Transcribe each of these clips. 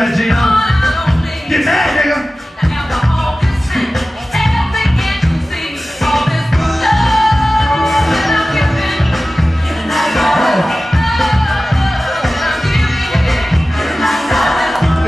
ass down. Get mad, nigga.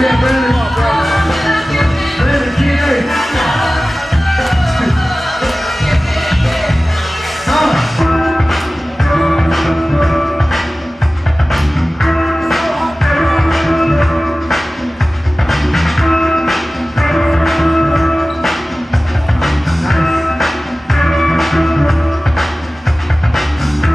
Yeah, brother.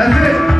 That's it.